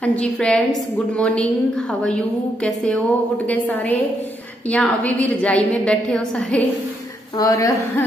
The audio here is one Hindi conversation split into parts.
हाँ जी friends good morning are you कैसे हो? उठ गए सारे? यहाँ अभी भी रजाई में बैठे हो सारे? और,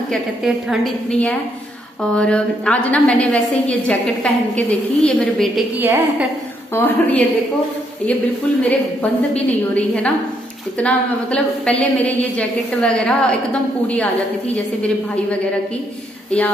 क्या कहते हैं, ठंड इतनी है। और, आज ना मैंने वैसे ये जैकेट पहन के देखी, ये मेरे बेटे की है। और ये देखो, ये बिल्कुल मेरे बंद भी नहीं हो रही है ना। इतना मतलब पहले मेरे ये जैकेट वगैरह एकदम पूरी आ जाती थी, जैसे मेरे भाई वगैरह की। या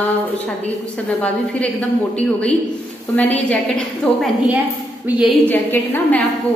शादी के कुछ समय बाद भी फिर एकदम मोटी हो गई। तो मैंने ये जैकेट तो पहनी है। यही जैकेट ना मैं आपको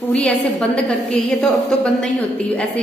पूरी ऐसे बंद करके, ये तो अब तो बंद नहीं होती, ऐसे,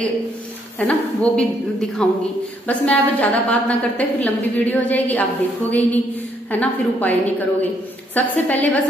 है ना, वो भी दिखाऊँगी। बस मैं अब ज़्यादा बात ना करते, फिर लंबी वीडियो हो जाएगी, आप देखोगे ही नहीं, है ना, फिर उपाय नहीं करोगे। सबसे पहले बस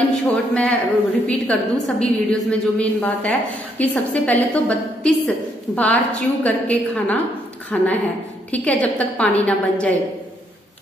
इन शॉर्ट मैं रिपीट कर दूँ सभी वीडियोस में जो मेन बात है, कि सबसे पहले तो 32 बार च्यू करके खाना खाना है, ठीक है, जब तक पानी ना बन जाए।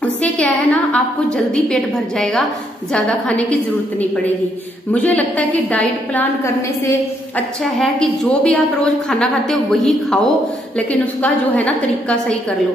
उससे क्या है ना, आपको जल्दी पेट भर जाएगा, ज़्यादा खाने की ज़रूरत नहीं पड़ेगी। मुझे लगता है कि डाइट प्लान करने से अच्छा है कि जो भी आप रोज खाना खाते हो, वही खाओ, लेकिन उसका जो है ना, तरीका सही कर लो।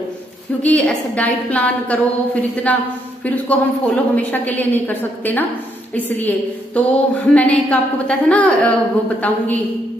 क्योंकि ऐसे डाइट प्लान करो, फिर इतना, फिर उसको हम फॉलो हमेशा के लिए नहीं कर सकते ना, इसलिए। तो मैंने एक आपको बताया था ना वो बताऊँगी।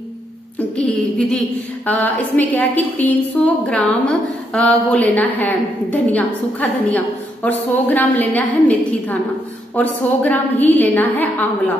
की विधि इसमें क्या है कि 300 ग्राम वो लेना है धनिया, सूखा धनिया, और 100 ग्राम लेना है मेथी दाना और 100 ग्राम ही लेना है आंवला।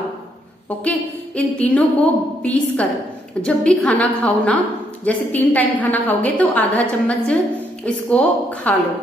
ओके? इन तीनों को पीस कर जब भी खाना खाओ ना, जैसे तीन टाइम खाना खाओगे तो आधा चम्मच इसको खा लो।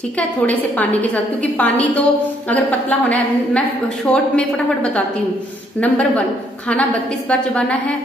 ठीक है? थोड़े से पानी के साथ, क्योंकि पानी तो अगर पतला होना है, मैं शॉर्ट में फटाफट बताती हूँ। नंबर वन खाना बत्तीस बार चबाना है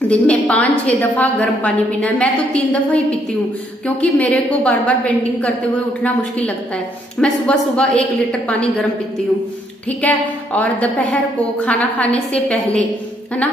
दिन में पाँच, छह दफ़ा गर्म पानी पीना है। मैं तो तीन दफ़ा ही पीती हूँ, क्योंकि मेरे को बार बार पेंटिंग करते हुए उठना मुश्किल लगता है। मैं सुबह सुबह एक लीटर पानी गर्म पीती हूँ, ठीक है? और दोपहर को खाना खाने से पहले, है ना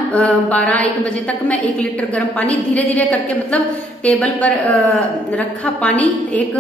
बारह एक बजे तक मैं एक लीटर गर्म पानी धीरे धीरे करके मतलब टेबल पर रखा पानी, एक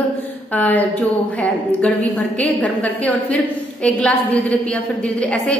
जो है, गड़वी भर के, गर्म करके और फिर एक गिलास धीरे धीरे पिया, फिर धीरे धीरे ऐसे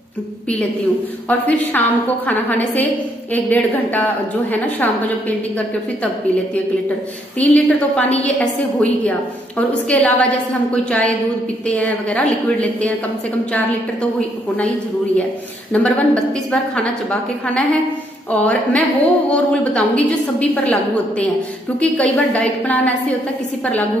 पी लेती हूँ। और फिर शाम को खाना खाने से एक डेढ़ घंटा जो है ना, शाम को जब पेंटिंग करके उठती तब पी लेती हूँ एक लीटर तीन लीटर तो पानी ये ऐसे हो ही गया। और उसके अलावा जैसे हम कोई चाय, दूध पीते हैं वगैरह लिक्विड लेते हैं, कम से कम चार लीटर तो होना ही ज़रूरी है। नंबर वन बत्तीस बार खाना चबा के खाना है। और मैं वो वो रूल बताऊँगी जो सभी पर लागू होते हैं। क्योंकि कई बार डाइट प्लान ऐसे होता है, किसी पर लागू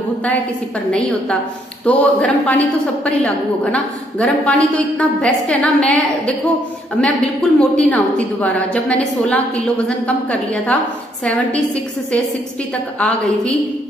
होता है, किसी पर नहीं होता। तो गर्म पानी तो सब पर ही लागू होगा ना? गर्म पानी तो इतना बेस्ट है ना, मैं, देखो, मैं बिल्कुल मोटी ना होती दोबारा। जब मैंने 16 किलो वज़न कम कर लिया था 76 से 60 तक आ गई थी,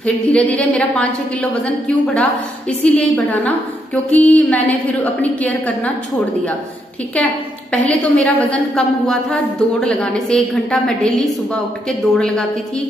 फिर धीरे धीरे मेरा पाँच छह किलो वज़न क्यों बढ़ा? इसीलिए ही बढ़ा ना, क्योंकि मैंने फिर अपनी केयर करना छोड़ दिया। ठीक है? पहले तो मेरा वज़न कम हुआ था, दौड़ लगाने से। एक घंटा मैं डेली सुबह उठ के दौड़ लगाती थी।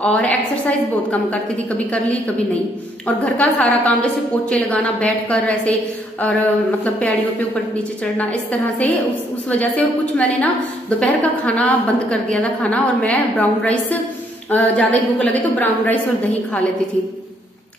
और एक्सरसाइज बहुत कम करती थी कभी कर ली कभी नहीं। और घर का सारा काम जैसे पोचे लगाना बैठ कर ऐसे और मतलब पैड़ियों पे ऊपर नीचे चढ़ना इस तरह से उस, उस वजह से और कुछ मैंने ना दोपहर का खाना बंद कर दिया था खाना और मैं ब्राउन राइस ज़्यादा ही भूख लगे तो ब्राउन राइस और दही खा लेती थी।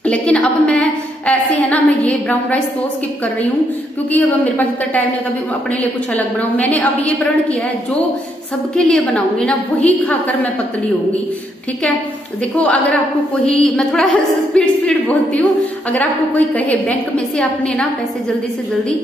लेकिन अब मैं ऐसे है ना, मैं ये ब्राउन राइस तो स्किप कर रही हूँ, क्योंकि अब मेरे पास इतना टाइम नहीं होता अपने लिए कुछ अलग बनाऊ। मैंने अब ये प्रण किया है, जो सबके लिए बनाऊँगी ना, वही खाकर मैं पतली होंगी ठीक है? देखो, अगर आपको कोई, मैं थोड़ा स्पीड स्पीड बोलती हूँ, अगर आपको कोई कहे, बैंक में से आपने ना पैसे जल्दी से जल्दी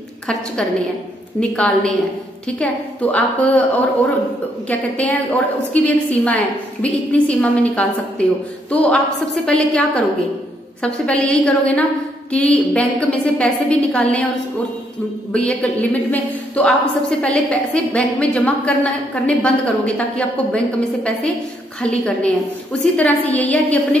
खर्च करने हैं, निकालने हैं, ठीक है? तो आप और और क्या कहते हैं, और उसकी भी एक सीमा है, भी इतनी सीमा में निकाल सकते हो। तो आप सबसे पहले क्या करोगे? सबसे पहले यही करोगे ना कि बैंक में से पैसे भी निकालने और, और एक लिमिट में तो आप सबसे पहले पैसे बैंक में जमा करना करने बंद करोगे ताकि आपको बैंक में से पैसे खाली करने हैं। उसी तरह से यही है कि अपने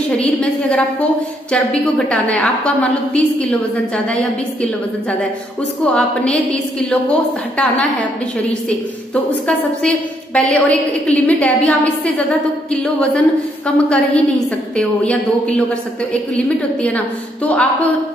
शरीर में से अगर आपको चर्बी को घटाना है, आपका मान लो तीस किलो वज़न ज़्यादा है या बीस किलो वज़न ज़्यादा है, उसको आपने तीस किलो को हटाना है अपने शरीर से। तो उसका सबसे पहले और एक एक लिमिट है, अभी आप इससे ज़्यादा तो किलो वज़न कम कर ही नहीं सकते हो या दो किलो कर सकते हो, एक लिमिट होती है ना। तो आप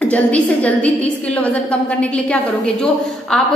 जल्दी से जल्दी तीस किलो वज़न कम करने के लिए क्या करोगे? जो आप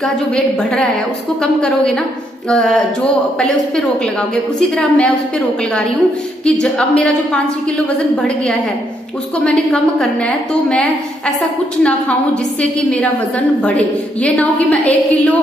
का जो वेट बढ़ रहा है, उसको कम करोगे ना जो पहले उस पर रोक लगाओगे। उसी तरह मैं उस पर रोक लगा रही हूँ कि अब मेरा जो पाँच छह किलो वज़न बढ़ गया है, उसको मैंने कम करना है तो मैं ऐसा कुछ ना खाऊं जिससे कि मेरा वज़न बढ़े। ये ना हो कि मैं एक किलो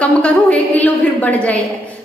कम करूँ, एक किलो फिर बढ़ जाए।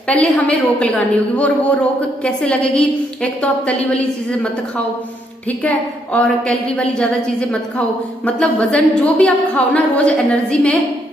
पहले हमें रोक लगानी होगी, वो वो रोक कैसे लगेगी? एक तो आप तली वाली चीज़ें मत खाओ, ठीक है? और कैलरी वाली ज़्यादा चीज़ें मत खाओ। मतलब वज़न जो भी आप खाओ ना, रोज एनर्जी में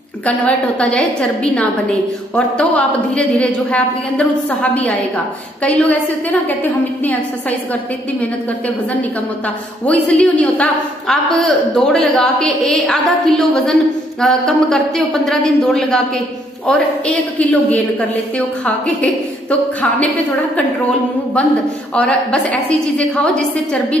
कन्वर्ट होता जाए चर्बी ना बने। और तो आप धीरे धीरे जो है आपके अंदर उत्साह भी आएगा। कई लोग ऐसे होते हैं ना, कहते हम इतनी एक्सरसाइज करते, इतनी मेहनत करते, वज़न नहीं कम होता। वो इसलिए नहीं होता। आप दौड़ लगा के, ए, आधा किलो वज़न कम करते हो, पंद्रह दिन दौड़ लगा के, और एक किलो गेन कर लेते हो खा के तो खाने पे थोड़ा कंट्रोल मुँह बंद। और बस ऐसी चीज़ें खाओ जिससे चर्बी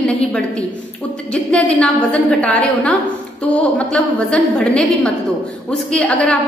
नहीं बढ़ती। जितने दिन आप वज़न घटा रहे हो ना तो मतलब वज़न बढ़ने भी मत दो। उसके अगर आप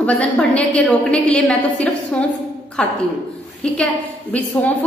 वज़न बढ़ने के, रोकने के लिए मैं तो सिर्फ़ सौंफ खाती हूँ, ठीक है? भी सौंफ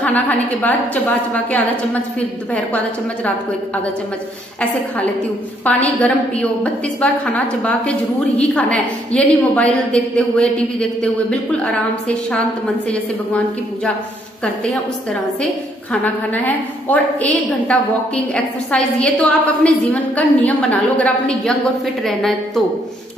खाना खाने के बाद चबा चबा के आधा चम्मच, फिर दोपहर को आधा चम्मच, रात को एक आधा चम्मच, ऐसे खा लेती हूँ। पानी गर्म पियो, बत्तीस बार खाना चबा के ज़रूर ही खाना है। ये नहीं मोबाइल देखते हुए, टीवी देखते हुए, बिल्कुल आराम से, शांत मन से, जैसे भगवान की पूजा करते हैं, उस तरह से खाना खाना है। और एक घंटा वॉकिंग एक्सरसाइज ये तो आप अपने जीवन का नियम बना लो, अगर आपने यंग और फिट रहना है तो।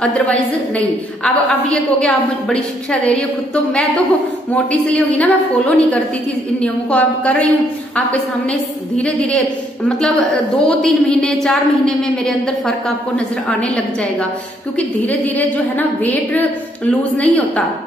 अदरवाइज़ नहीं। अब अब ये कहोगे आप बड़ी शिक्षा दे रही है खुद तो। मैं तो मोटी इसलिए होगी ना, मैं फॉलो नहीं करती थी इन नियमों को। अब कर रही हूँ, आपके सामने धीरे धीरे मतलब दो, तीन महीने, चार महीने में मेरे अंदर फ़र्क आपको नज़र आने लग जाएगा। क्योंकि धीरे धीरे जो है ना वेट लूज नहीं होता।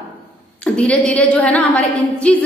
धीरे धीरे जो है ना हमारे इंचीज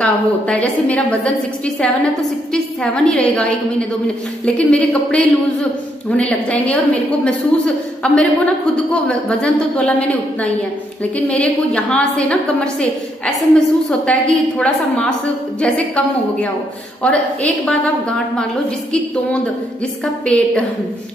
का होता है। जैसे मेरा वज़न 67 है तो 67 ही रहेगा एक महीने, दो महीने। लेकिन मेरे कपड़े लूज होने लग जाएँगे और मेरे को महसूस, अब मेरे को ना खुद को वज़न तो तोला मैंने उतना ही है, लेकिन मेरे को यहाँ से ना कमर से ऐसे महसूस होता है कि थोड़ा सा मांस जैसे कम हो गया हो। और एक बात आप गांठ मान लो, जिसकी तोंद, जिसका पेट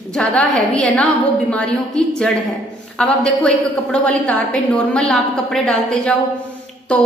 ज़्यादा हैवी है ना, वो बीमारियों की जड़ है। अब आप देखो, एक कपड़ों वाली तार पे नॉर्मल आप कपड़े डालते जाओ तो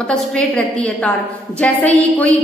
मतलब स्ट्रेट रहती है तार। जैसे ही कोई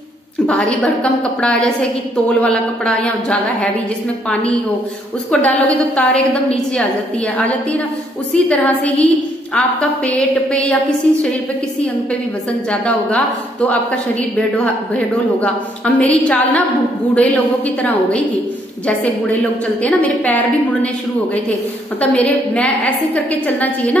भारी भरकम कपड़ा, जैसे कि तोल वाला कपड़ा या ज़्यादा हैवी जिसमें पानी हो, उसको डालोगे तो तार एकदम नीचे आ जाती है। आ जाती है ना? उसी तरह से ही आपका पेट पे या किसी शरीर पे, किसी अंग पे भी वज़न ज़्यादा होगा तो आपका शरीर बेडोल होगा। अब मेरी चाल ना बूढ़े लोगों की तरह हो गई थी। जैसे बूढ़े लोग चलते हैं ना, मेरे पैर भी मुड़ने शुरू हो गए थे। मतलब मेरे, मैं ऐसे करके चलना चाहिए ना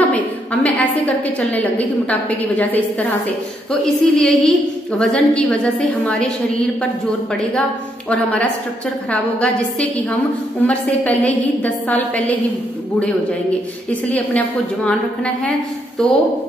हमें। अब मैं ऐसे करके चलने लग गई थी मोटापे की वजह से, इस तरह से। तो इसीलिए ही वज़न की वजह से हमारे शरीर पर ज़ोर पड़ेगा और हमारा स्ट्रक्चर खराब होगा, जिससे कि हम उम्र से पहले ही, दस साल पहले ही बूढ़े हो जाएँगे। इसलिए अपने आप को जवान रखना है। तो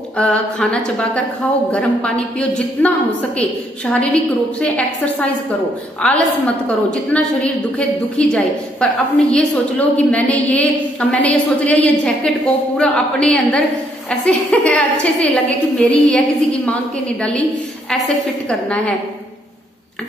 खाना चबाकर खाओ, गर्म पानी पियो, जितना हो सके शारीरिक रूप से एक्सरसाइज करो। आलस मत करो। जितना शरीर दुखे, दुखी जाए। पर अपने ये सोच लो कि मैंने ये मैंने ये सोच लिया, ये जैकेट को पूरा अपने अंदर ऐसे अच्छे से लगे कि मेरी ही है, किसी की मांग के नहीं डाली, ऐसे फिट करना है।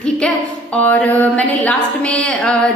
ठीक है? और मैंने लास्ट में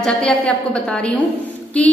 जाते जाते आपको बता रही हूँ कि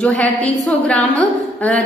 जो है 300 ग्राम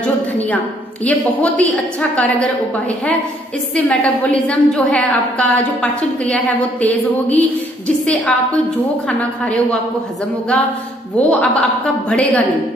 जो धनिया ये बहुत ही अच्छा कारगर उपाय है। इससे मेटाबॉलिज्म जो है, आपका जो पाचन क्रिया है, वो तेज होगी, जिससे आप जो खाना खा रहे हो आपको हजम होगा। वो अब आपका बढ़ेगा नहीं,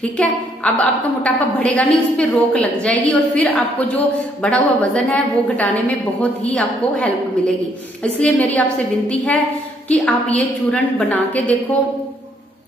ठीक है? अब आपका मोटापा बढ़ेगा नहीं, उस पर रोक लग जाएगी और फिर आपको जो बढ़ा हुआ वज़न है, वो घटाने में बहुत ही आपको हेल्प मिलेगी। इसलिए मेरी आपसे विनती है कि आप ये चूर्ण बना के देखो।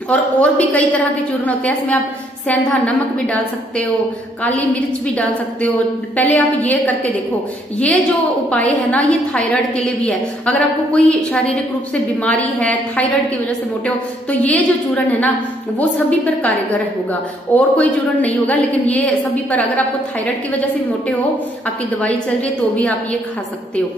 और और भी कई तरह के चूर्ण होते हैं, इसमें आप सेंधा नमक भी डाल सकते हो, काली मिर्च भी डाल सकते हो। पहले आप ये करके देखो। ये जो उपाय है ना, ये थायराइड के लिए भी है। अगर आपको कोई शारीरिक रूप से बीमारी है, थायराइड की वजह से मोटे हो तो ये जो चूर्ण है ना, वो सभी पर कारगर होगा। और कोई चूर्ण नहीं होगा, लेकिन ये सभी पर अगर आपको थायराइड की वजह से मोटे हो, आपकी दवाई चल रही है तो भी आप ये खा सकते हो।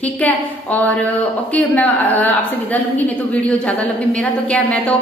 ठीक है? और, ओके, मैं आपसे विदा लूँगी, नहीं तो वीडियो ज़्यादा लंबी। मेरा तो क्या है, मैं तो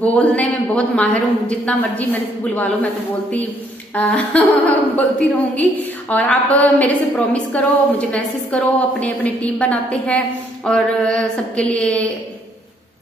बोलने में बहुत माहिर हूँ। जितना मर्ज़ी मेरे बुलवा लो मैं तो बोलती बोलती रहूँगी। और आप मेरे से प्रॉमिस करो, मुझे मैसेज करो, अपने अपने टीम बनाते हैं और सबके लिए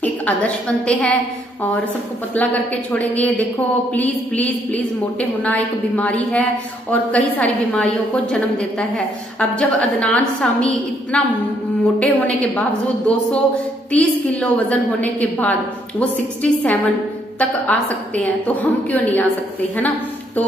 एक आदर्श बनते हैं और सबको पतला करके छोड़ेंगे। देखो प्लीज़ प्लीज़ प्लीज़ मोटे होना एक बीमारी है और कई सारी बीमारियों को जन्म देता है। अब जब अदनान सामी इतना मोटे होने के बावजूद 230 किलो वज़न होने के बाद, वो 67 तक आ सकते हैं तो हम क्यों नहीं आ सकते, है ना? तो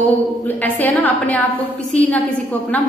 ऐसे है ना, अपने आप को किसी ना किसी को अपना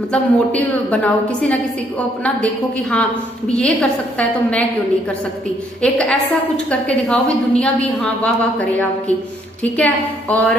मतलब मोटिव बनाओ, किसी ना किसी को अपना देखो कि हाँ भी ये कर सकता है तो मैं क्यों नहीं कर सकती? एक ऐसा कुछ करके दिखाओ भी दुनिया भी हाँ वाह वाह करे आपकी, ठीक है? और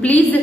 प्लीज़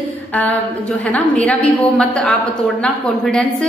जो है ना, मेरा भी वो मत आप तोड़ना कॉन्फिडेंस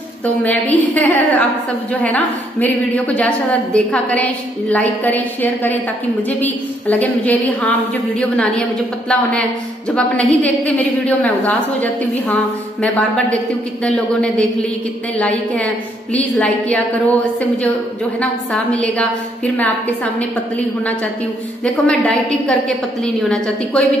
तो मैं भी आप सब जो है ना, मेरी वीडियो को ज़्यादा से ज़्यादा देखा करें लाइक करें शेयर करें, ताकि मुझे भी लगे, मुझे भी हाँ मुझे वीडियो बनानी है, मुझे पतला होना है। जब आप नहीं देखते मेरी वीडियो मैं उदास हो जाती हूँ हाँ मैं बार बार देखती हूँ कितने लोगों ने देख ली, कितने लाइक है। प्लीज़ लाइक किया करो, इससे मुझे जो है ना उत्साह मिलेगा। फिर मैं आपके सामने पतली होना चाहती हूँ। देखो, मैं डाइटिंग करके पतली नहीं होना चाहती, कोई भी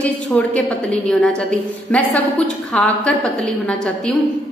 चीज़ छोड़ के पतली नहीं होना चाहती। मैं सब कुछ खाकर पतली होना चाहती हूँ।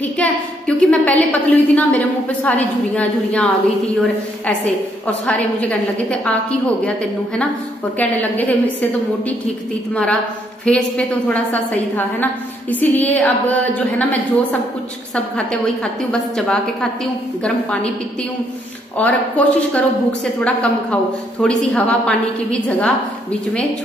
ठीक है? क्योंकि मैं पहले पतली हुई थी ना, मेरे मुँह पे सारी झुरियाँ झुरियाँ आ गई थी और ऐसे, और सारे मुझे कहने लगे थे आ की हो गया तेनू? है ना? और कहने लगे थे इससे तो मोटी ठीक थी तुम्हारा फेस पे तो थोड़ा सा सही था। है ना? इसीलिए अब जो है ना, मैं जो सब कुछ, सब खाते वही खाती हूँ, बस चबा के खाती हूँ, गर्म पानी पीती हूँ। और कोशिश करो भूख से थोड़ा कम खाओ, थोड़ी सी हवा पानी की भी जगह बीच में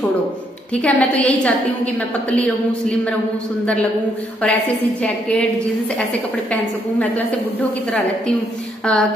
छोड़ो। ठीक है, मैं तो यही चाहती हूँ कि मैं पतली रहूँ स्लिम रहूँ, सुंदर लगूं और ऐसे ऐसी जैकेट जींस ऐसे कपड़े पहन सकूँ। मैं तो ऐसे बुढ़ों की तरह रहती हूँ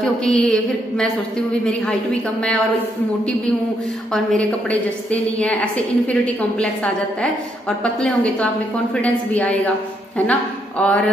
क्योंकि फिर मैं सोचती हूँ मेरी हाइट भी कम है और मोटी भी हूँ और मेरे कपड़े जचते नहीं है। ऐसे इन्फिनिटी कॉम्प्लेक्स आ जाता है और पतले होंगे तो आप में कॉन्फिडेंस भी आएगा, है ना? और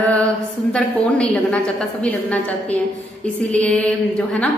सुंदर कौन नहीं लगना चाहता, सभी लगना चाहते हैं। इसीलिए जो है ना,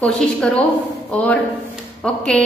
कोशिश करो और ओके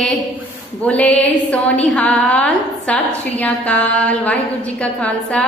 बोले सोनिहाल सत श्री अकाल वाहिगुरु जी का खालसा,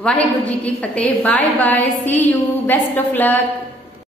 वाहिगुरु जी की फतेह, bye bye see you best of luck